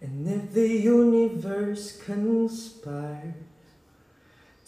And if the universe conspires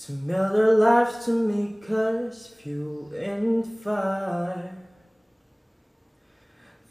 to melt our lives to make us fuel and fire,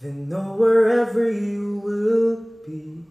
then know wherever you will be,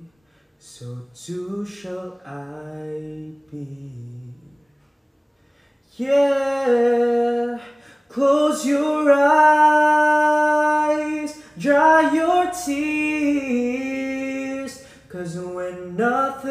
so too shall I be. Yeah, close your eyes, dry your tears, cause when nothing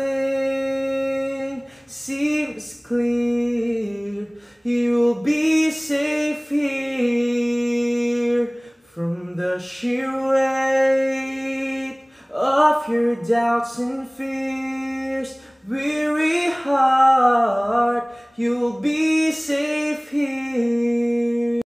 seems clear, you'll be safe here from the sheer weight of your doubts and fears. Weary heart, you'll be safe here.